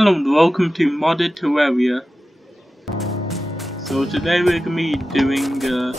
Hello and welcome to Modded Terraria. So today we're going to be doing uh,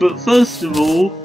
But first of all,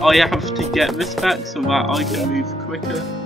I have to get this back so that I can move quicker.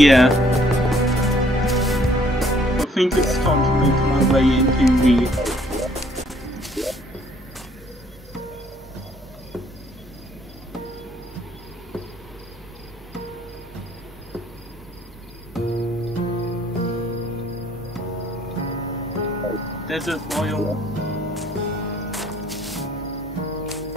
Yeah.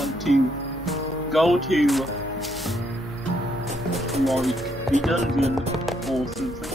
Want to go to like the dungeon or something,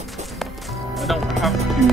I don't have to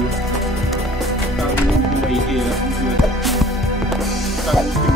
travel all the way here and just travel to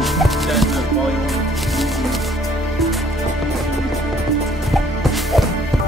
desert.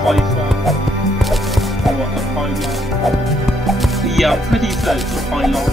Python or a. Yeah, pretty it's a pylon.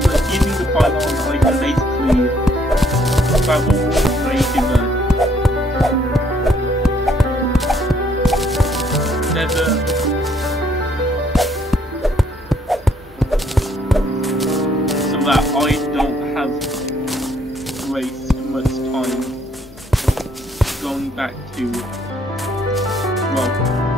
But using the pylon, I can basically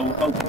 I will focus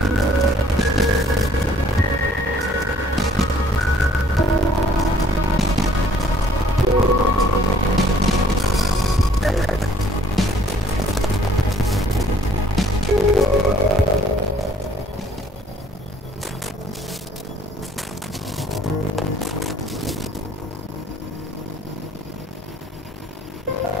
you.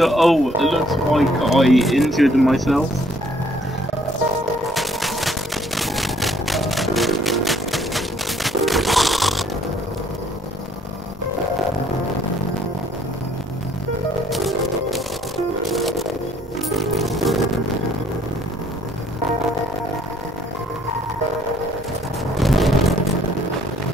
oh, it looks like I injured myself.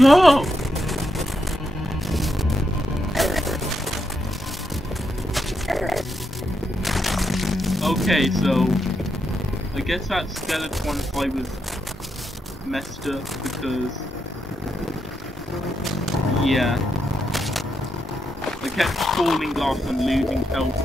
Go! Okay, so I guess that Skeletron fight was messed up because yeah. I kept falling off and losing health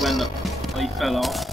when I fell off.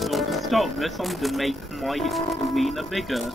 So to stop this, I'm gonna make my arena bigger.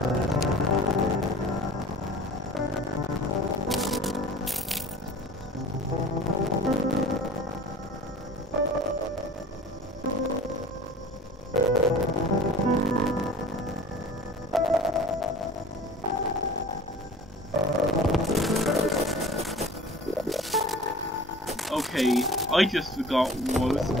Okay, I just forgot what was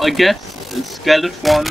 I guess Skeletron.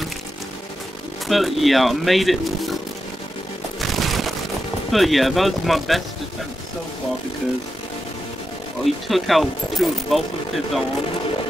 But yeah, I made it. But yeah, that was my best attempt so far because I took out two, both of his arms.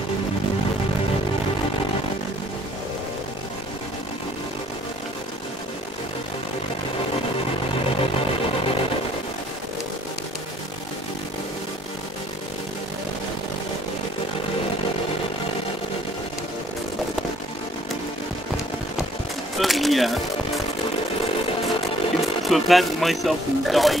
Prevent myself from dying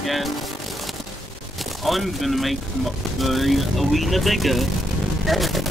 again, I'm gonna make the arena bigger.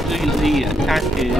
Deadly attack is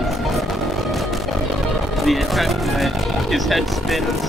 the attack where his head spins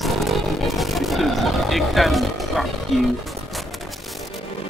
because it can trap you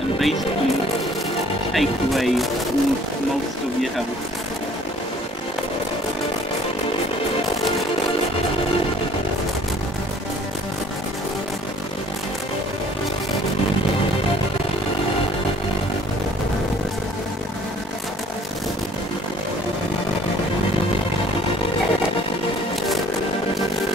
and basically take away most of your health.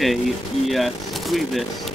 Okay, yeah, uh, screw this.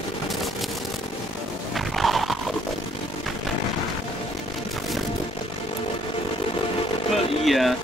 But yeah.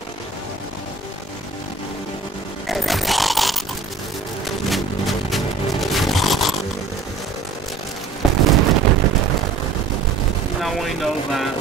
Now I know that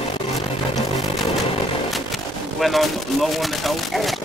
when I'm low on health,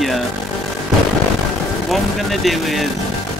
yeah, what I'm gonna do is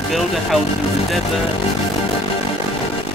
build a house in the desert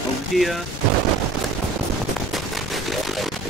over here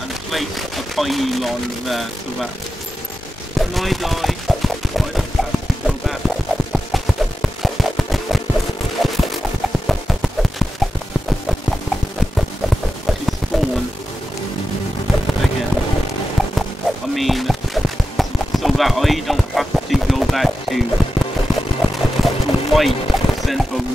and place a pylon there so that when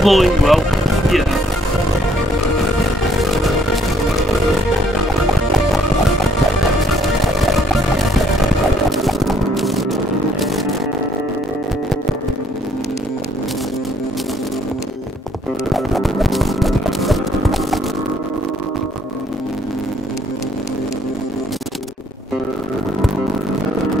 elbowing well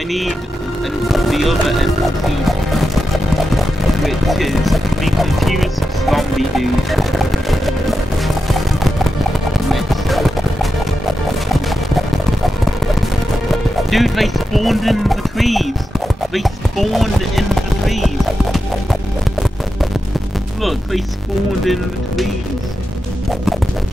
I need an, the other entity, which is the confused zombie dude.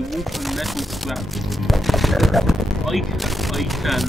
wolf and metal scrap, I can, I can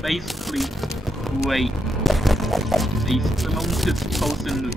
basically create a surmounted person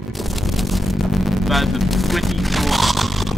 that's a pretty strong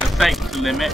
effect limit,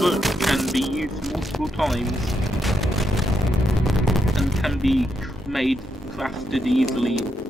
but can be used multiple times and can be made crafted easily.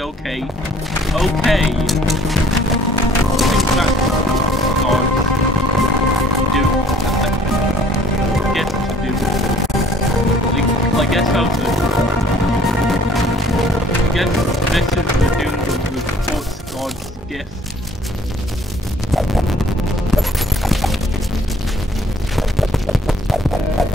okay.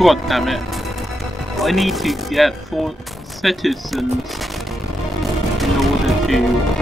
God damn it. I need to get four citizens in order to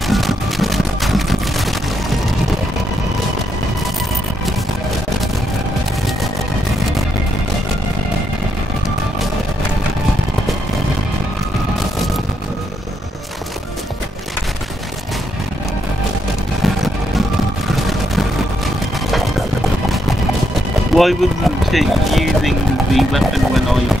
Why wouldn't it using the weapon when I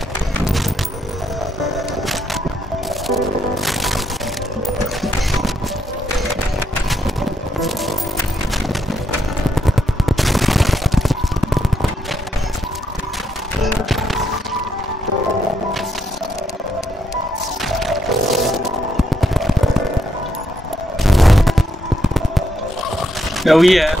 Oh yeah.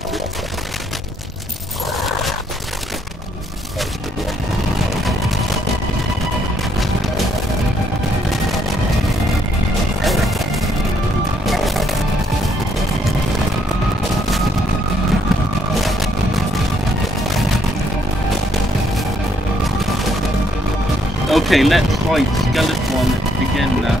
Okay, let's fight Skeletron again now.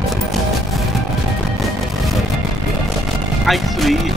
Actually,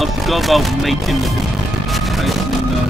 I forgot about making the... Actually, no.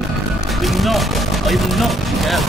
I'm not... I'm not yet,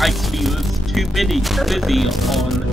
Actually, I was too busy, busy on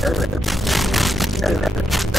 making a, a house that I could get on. Oh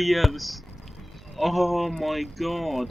yeah, this... Oh my god.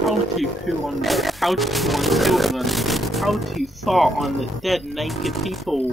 How to poo on how to on children, how to fart on the dead naked people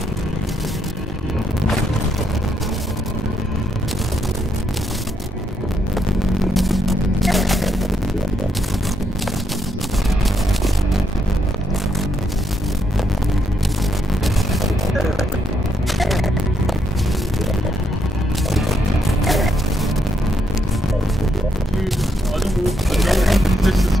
This is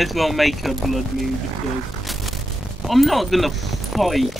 as well make a blood moon because I'm not gonna fight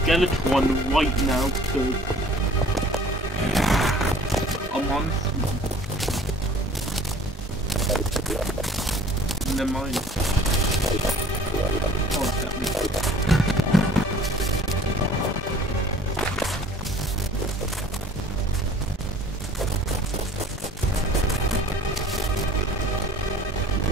Skeletron right now because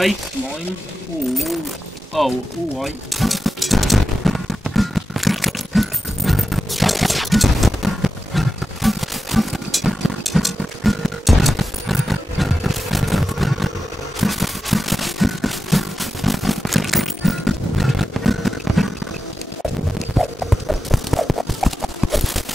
Oh, space line. Oh, alright.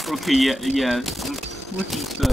Okay, yeah, yeah, I'm pretty certain.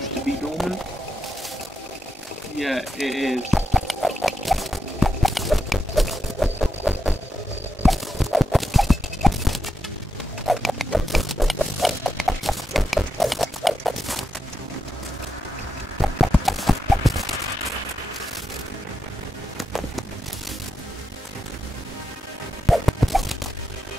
Seems to be dormant. Yeah, it is.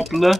Cobbler.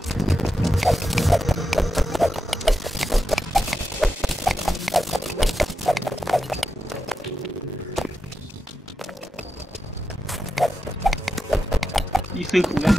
You think one?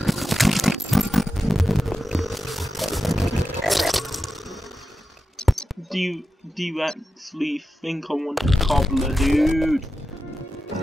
Do you do you actually think I want a cobbler, dude?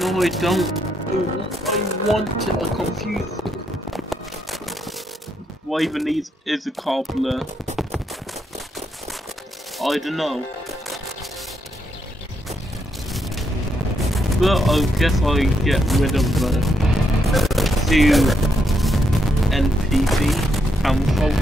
No, I don't. I want it. I'm confused. What even is, is a cobbler? I don't know. But I guess I get rid of the two NPC camouflage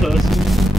person.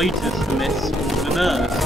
I just missed the nurse.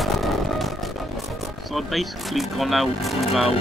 So I've basically gone out without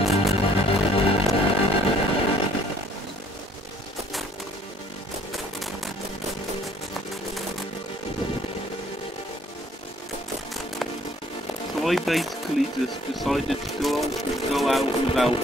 So I basically just decided to go out, go out without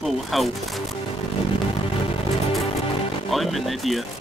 full health. I'm an idiot.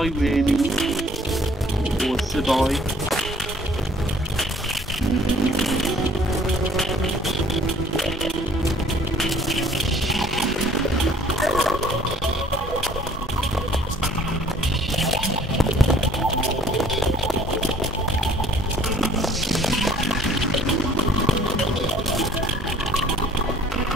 I really? Or should?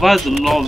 Well, that's a lot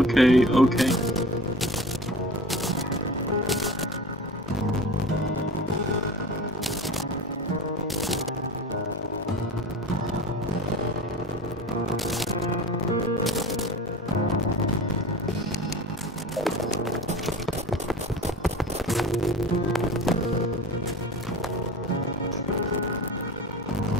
okay, okay.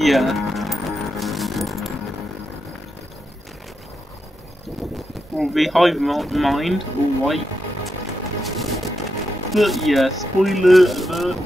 Yeah. Well, the hive mi- mind, alright. But yeah, spoiler alert.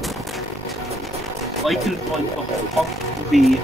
I can find the, the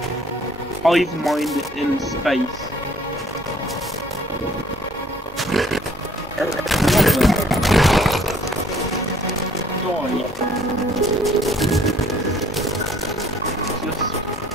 hive mind in space.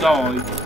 Just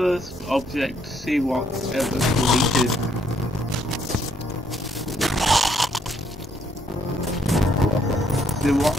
first object see what ever created. See what?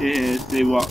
Here, see what?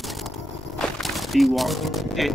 See what? Here,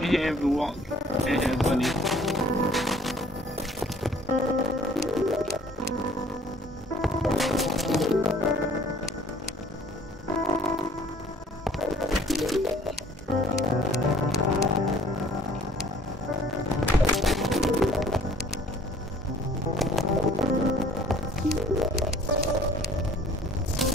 here, the what? Here, bunny.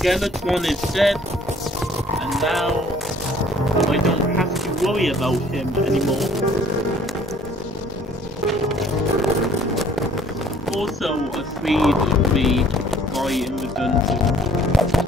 Gaelic one is dead, and now I don't have to worry about him anymore. Also a speed of in by dungeon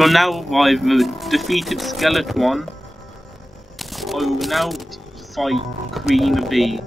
So now I've uh, defeated Skeletron. I will now fight Queen Bee.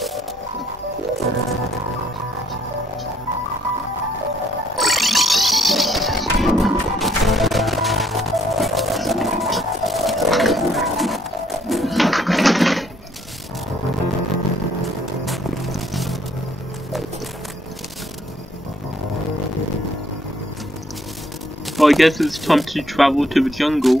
I guess it's time to travel to the jungle.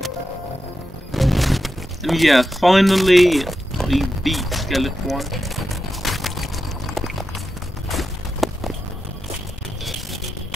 And yeah, finally I beat Skeletron.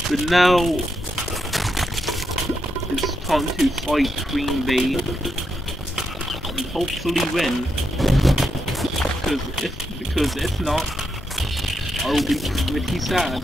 But now it's time to fight Queen Bee and hopefully win. Because if because if not, I'll be pretty sad.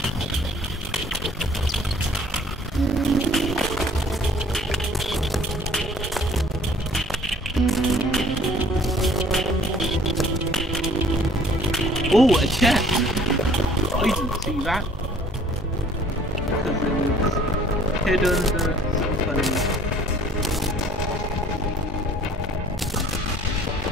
Oh, a chest! I didn't see that. Hidden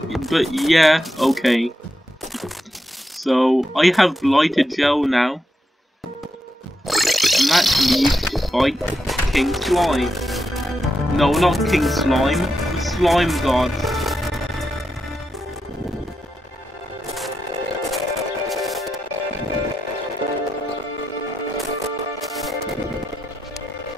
but but yeah, okay. So I have blighted gel now. And that leads to fight King Slime. No, not King Slime, the Slime God.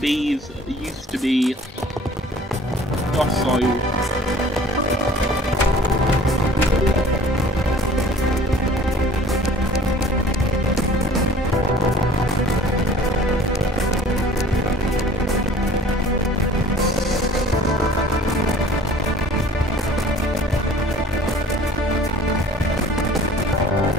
Bees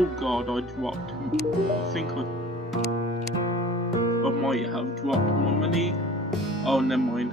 oh god, I dropped. I think I. I might have dropped my money. Oh, never mind.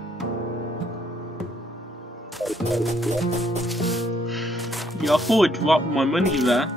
Yeah, I thought I dropped my money there.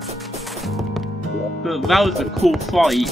But that was a cool fight.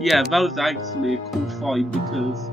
Yeah, that was actually a cool fight because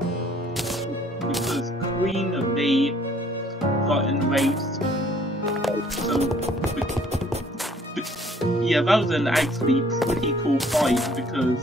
because Queen Bee got enraged. So yeah, that was an actually pretty cool fight because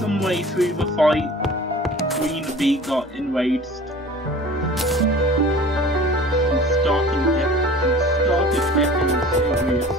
some way through the fight, Queen Bee got enraged. And started getting, started getting serious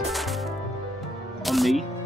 on me.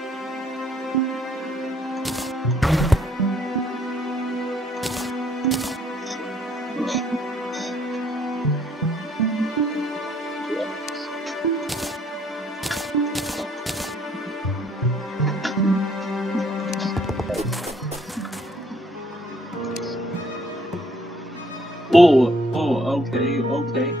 Okay,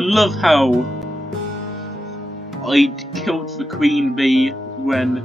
I love how I killed the queen bee when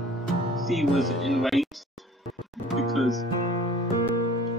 she was enraged because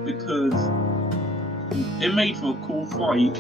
because it made for a cool fight.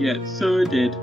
Yeah, so it did.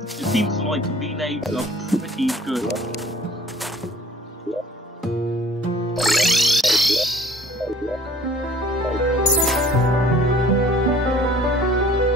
it seems like the V names are pretty good.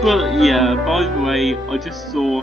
But yeah, by the way, I just saw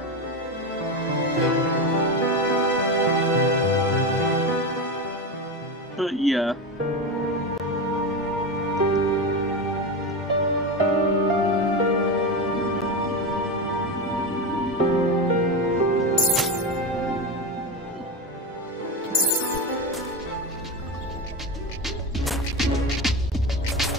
But yeah.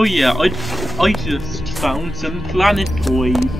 Oh, yeah, I I just found some planetoids.